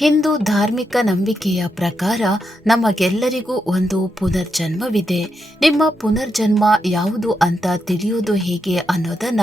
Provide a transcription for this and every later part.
ಹಿಂದೂ ಧಾರ್ಮಿಕ ನಂಬಿಕೆಯ ಪ್ರಕಾರ ನಮಗೆಲ್ಲರಿಗೂ ಒಂದು ಪುನರ್ಜನ್ಮವಿದೆ. ನಿಮ್ಮ ಪುನರ್ಜನ್ಮ ಯಾವುದು ಅಂತ ತಿಳಿಯೋದು ಹೇಗೆ ಅನ್ನೋದನ್ನ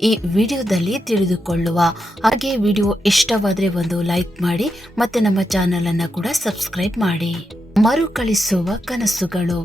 ಈ ವಿಡಿಯೋದಲ್ಲಿ ತಿಳಿದುಕೊಳ್ಳುವ. ಹಾಗೆ ವಿಡಿಯೋ ಇಷ್ಟವಾದ್ರೆ ಒಂದು ಲೈಕ್ ಮಾಡಿ ಮತ್ತೆ ನಮ್ಮ ಚಾನೆಲ್ ಅನ್ನ ಕೂಡ ಸಬ್ಸ್ಕ್ರೈಬ್ ಮಾಡಿ. ಮರುಕಳಿಸುವ ಕನಸುಗಳು.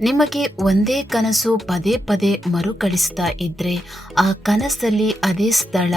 ನಿಮಗೆ ಒಂದೇ ಕನಸು ಪದೇ ಪದೇ ಮರುಕಳಿಸ್ತಾ ಇದ್ರೆ ಆ ಕನಸಲ್ಲಿ ಅದೇ ಸ್ಥಳ,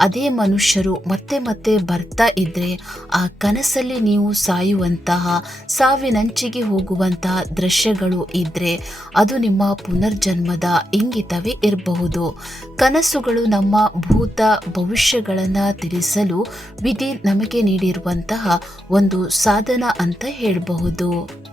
ಅದೇ ಮನುಷ್ಯರು ಮತ್ತೆ ಮತ್ತೆ ಬರ್ತಾ ಇದ್ರೆ ಆ ಕನಸಲ್ಲಿ ನೀವು ಸಾಯುವಂತಹ, ಸಾವಿನಂಚಿಗೆ ಹೋಗುವಂತಹ ದೃಶ್ಯಗಳು ಇದ್ರೆ ಅದು ನಿಮ್ಮ ಪುನರ್ಜನ್ಮದ ಇಂಗಿತವೇ ಇರಬಹುದು. ಕನಸುಗಳು ನಮ್ಮ ಭೂತ ಭವಿಷ್ಯಗಳನ್ನು ತಿಳಿಸಲು ವಿಧಿ ನಮಗೆ ನೀಡಿರುವಂತಹ ಒಂದು ಸಾಧನ ಅಂತ ಹೇಳಬಹುದು.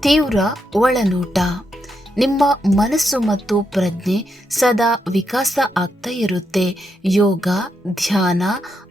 ತೀವ್ರ ಒಳನೋಟ. ನಿಮ್ಮ ಮನಸ್ಸು ಮತ್ತು ಪ್ರಜ್ಞೆ ಸದಾ ವಿಕಾಸ ಆಗ್ತಾ ಇರುತ್ತೆ. ಯೋಗ, ಧ್ಯಾನ,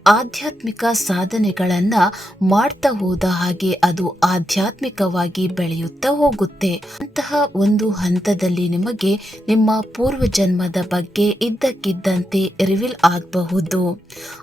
ಆಧ್ಯಾತ್ಮಿಕ ಸಾಧನೆಗಳನ್ನು ಮಾಡ್ತಾ ಹೋದ ಹಾಗೆ ಅದು ಆಧ್ಯಾತ್ಮಿಕವಾಗಿ ಬೆಳೆಯುತ್ತಾ ಹೋಗುತ್ತೆ. ಅಂತಹ ಒಂದು ಹಂತದಲ್ಲಿ ನಿಮಗೆ ನಿಮ್ಮ ಪೂರ್ವಜನ್ಮದ ಬಗ್ಗೆ ಇದ್ದಕ್ಕಿದ್ದಂತೆ ರಿವೀಲ್ ಆಗಬಹುದು.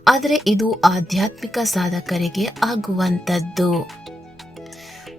ಆದರೆ ಇದು ಆಧ್ಯಾತ್ಮಿಕ ಸಾಧಕರಿಗೆ ಆಗುವಂಥದ್ದು.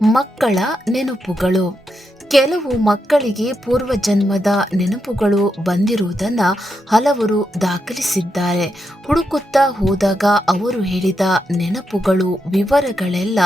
ಮಕ್ಕಳ ನೆನಪುಗಳು. ಕೆಲವು ಮಕ್ಕಳಿಗೆ ಪೂರ್ವಜನ್ಮದ ನೆನಪುಗಳು ಬಂದಿರುವುದನ್ನ ಹಲವರು ದಾಖಲಿಸಿದ್ದಾರೆ. ಹುಡುಕುತ್ತಾ ಹೋದಾಗ ಅವರು ಹೇಳಿದ ನೆನಪುಗಳು, ವಿವರಗಳೆಲ್ಲ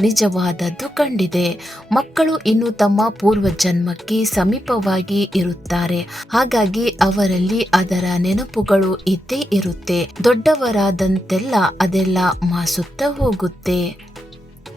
ನಿಜವಾದದ್ದು ಕಂಡಿದೆ. ಮಕ್ಕಳು ಇನ್ನು ತಮ್ಮ ಪೂರ್ವಜನ್ಮಕ್ಕೆ ಸಮೀಪವಾಗಿ ಇರುತ್ತಾರೆ. ಹಾಗಾಗಿ ಅವರಲ್ಲಿ ಅದರ ನೆನಪುಗಳು ಇದ್ದೇ ಇರುತ್ತೆ. ದೊಡ್ಡವರಾದಂತೆಲ್ಲ ಅದೆಲ್ಲ ಮಾಸುತ್ತಾ ಹೋಗುತ್ತೆ.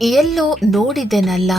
ಎಲ್ಲೋ ನೋಡಿದೆನಲ್ಲ.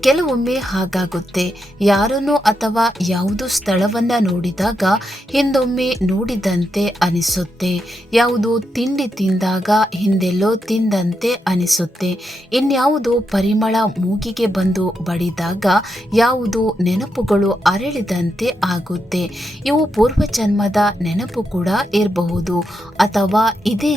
ಕೆಲವೊಮ್ಮೆ ಹಾಗಾಗುತ್ತೆ. ಯಾರನ್ನೋ ಅಥವಾ ಯಾವುದೋ ಸ್ಥಳವನ್ನ ನೋಡಿದಾಗ ಹಿಂದೊಮ್ಮೆ ನೋಡಿದಂತೆ ಅನಿಸುತ್ತೆ. ಯಾವುದೋ ತಿಂಡಿ ತಿಂದಾಗ ಹಿಂದೆಲ್ಲೋ ತಿಂದಂತೆ ಅನಿಸುತ್ತೆ. ಇನ್ಯಾವುದೋ ಪರಿಮಳ ಮೂಗಿಗೆ ಬಂದು ಬಡಿದಾಗ ಯಾವುದೋ ನೆನಪುಗಳು ಅರಳಿದಂತೆ ಆಗುತ್ತೆ. ಇವು ಪೂರ್ವಜನ್ಮದ ನೆನಪು ಕೂಡ ಇರಬಹುದು ಅಥವಾ ಇದೇ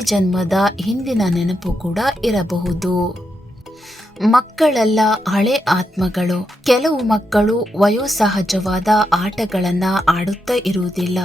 ಜನ್ಮದ ಹಿಂದಿನ ನೆನಪು ಕೂಡ ಇರಬಹುದು. ಮಕ್ಕಳೆಲ್ಲ, ಹಳೆ ಆತ್ಮಗಳು. ಕೆಲವು ಮಕ್ಕಳು ವಯೋಸಹಜವಾದ ಆಟಗಳನ್ನ ಆಡುತ್ತಾ ಇರುವುದಿಲ್ಲ.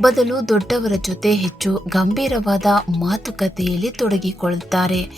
ಬದಲು ದೊಡ್ಡವರ ಜೊತೆ ಹೆಚ್ಚು ಗಂಭೀರವಾದ ಮಾತುಕತೆಯಲ್ಲಿ ತೊಡಗಿಕೊಳ್ಳುತ್ತಾರೆ.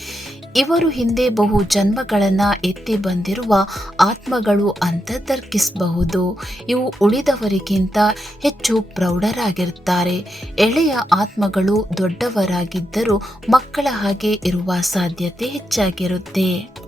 ಇವರು ಹಿಂದೆ ಬಹು ಜನ್ಮಗಳನ್ನ ಎತ್ತಿ ಬಂದಿರುವ ಆತ್ಮಗಳು ಅಂತ ತರ್ಕಿಸಬಹುದು ಇವು ಉಳಿದವರಿಗಿಂತ ಹೆಚ್ಚು ಪ್ರೌಢರಾಗಿರುತ್ತಾರೆ. ಎಳೆಯ ಆತ್ಮಗಳು ದೊಡ್ಡವರಾಗಿದ್ದರೂ ಮಕ್ಕಳ ಹಾಗೆ ಇರುವ ಸಾಧ್ಯತೆ ಹೆಚ್ಚಾಗಿರುತ್ತೆ.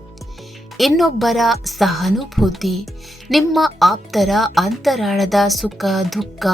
ಇನ್ನೊಬ್ಬರ ಸಹಾನುಭೂತಿ. ನಿಮ್ಮ ಆಪ್ತರ ಅಂತರಾಳದ ಸುಖ, ದುಃಖ,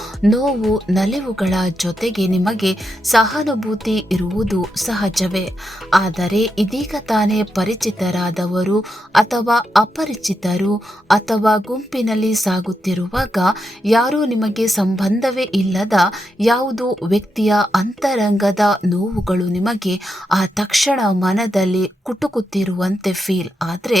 ನೋವು, ನಲಿವುಗಳ ಜೊತೆಗೆ ನಿಮಗೆ ಸಹಾನುಭೂತಿ ಇರುವುದು ಸಹಜವೇ. ಆದರೆ ಇದೀಗ ತಾನೇ ಪರಿಚಿತರಾದವರು ಅಥವಾ ಅಪರಿಚಿತರು ಅಥವಾ ಗುಂಪಿನಲ್ಲಿ ಸಾಗುತ್ತಿರುವಾಗ ಯಾರೂ ನಿಮಗೆ ಸಂಬಂಧವೇ ಇಲ್ಲದ ಯಾವುದೋ ವ್ಯಕ್ತಿಯ ಅಂತರಂಗದ ನೋವುಗಳು ನಿಮಗೆ ಆ ತಕ್ಷಣ ಮನದಲ್ಲಿ ಕುಟುಕುತ್ತಿರುವಂತೆ ಫೀಲ್. ಆದರೆ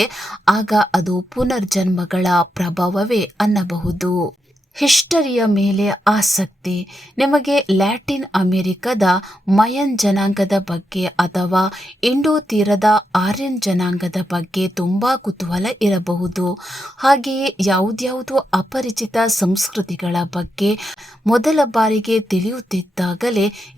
ಆಗ ಅದು ಪುನರ್ಜನ್ಮಗಳ ಪ್ರಭಾವವೇ ಅನ್ನಬಹುದು. ಹಿಸ್ಟರಿಯ ಮೇಲೆ ಆಸಕ್ತಿ ನಿಮಗೆ ಲ್ಯಾಟಿನ್ ಅಮೆರಿಕದ ಮಯನ್ ಜನಾಂಗದ ಬಗ್ಗೆ ಅಥವಾ ಇಂಡೋ ತೀರದ ಆರ್ಯನ್ ಜನಾಂಗದ ಬಗ್ಗೆ ತುಂಬ ಕುತೂಹಲ ಇರಬಹುದು. ಹಾಗೆಯೇ ಯಾವುದ್ಯಾವುದೋ ಅಪರಿಚಿತ ಸಂಸ್ಕೃತಿಗಳ ಬಗ್ಗೆ ಮೊದಲ ಬಾರಿಗೆ ತಿಳಿಯುತ್ತಿದ್ದಾಗಲೇ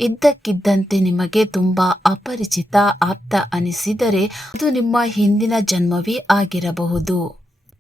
ಇದ್ದಕ್ಕಿದ್ದಂತೆ ನಿಮಗೆ ತುಂಬ ಅಪರಿಚಿತ, ಆಪ್ತ ಅನಿಸಿದರೆ ಅದು ನಿಮ್ಮ ಹಿಂದಿನ ಜನ್ಮವೇ ಆಗಿರಬಹುದು.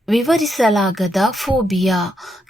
ವಿವರಿಸಲಾಗದ ಫೋಬಿಯಾ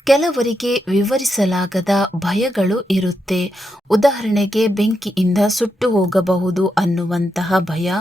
ಕೆಲವರಿಗೆ ವಿವರಿಸಲಾಗದ ಭಯಗಳು ಇರುತ್ತೆ. ಉದಾಹರಣೆಗೆ ಬೆಂಕಿಯಿಂದ ಸುಟ್ಟು ಹೋಗಬಹುದು ಅನ್ನುವಂತಹ ಭಯ,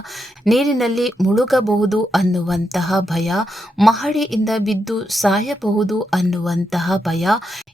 ನೀರಿನಲ್ಲಿ ಮುಳುಗಬಹುದು ಅನ್ನುವಂತಹ ಭಯ, ಮಹಡಿಯಿಂದ ಬಿದ್ದು ಸಾಯಬಹುದು ಅನ್ನುವಂತಹ ಭಯ.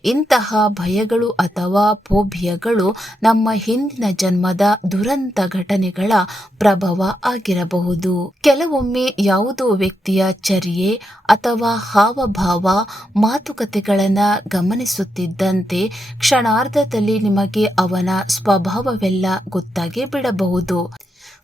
ಇಂತಹ ಭಯಗಳು ಅಥವಾ ಫೋಬಿಯಗಳು ನಮ್ಮ ಹಿಂದಿನ ಜನ್ಮದ ದುರಂತ ಘಟನೆಗಳ ಪ್ರಭಾವ ಆಗಿರಬಹುದು. ಕೆಲವೊಮ್ಮೆ ಯಾವುದೋ ವ್ಯಕ್ತಿಯ ಚರ್ಯೆ ಅಥವಾ ಹಾವಭಾವ, ಮಾತುಕತೆಗಳನ್ನ ಗಮನಿಸುತ್ತಿದ್ದಂತೆ ಕ್ಷಣಾರ್ಧದಲ್ಲಿ ನಿಮಗೆ ಅವನ ಸ್ವಭಾವವೆಲ್ಲ ಗೊತ್ತಾಗಿ ಬಿಡಬಹುದು.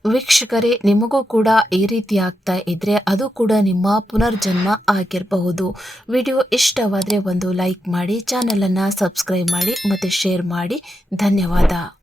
ವೀಕ್ಷಕರೇ, ನಿಮಗೂ ಕೂಡ ಈ ರೀತಿ ಆಗ್ತಾ ಇದ್ರೆ ಅದು ಕೂಡ ನಿಮ್ಮ ಪುನರ್ಜನ್ಮ ಆಗಿರಬಹುದು. ವಿಡಿಯೋ ಇಷ್ಟವಾದರೆ ಒಂದು ಲೈಕ್ ಮಾಡಿ, ಚಾನಲನ್ನು ಸಬ್ಸ್ಕ್ರೈಬ್ ಮಾಡಿ ಮತ್ತು ಶೇರ್ ಮಾಡಿ. ಧನ್ಯವಾದ.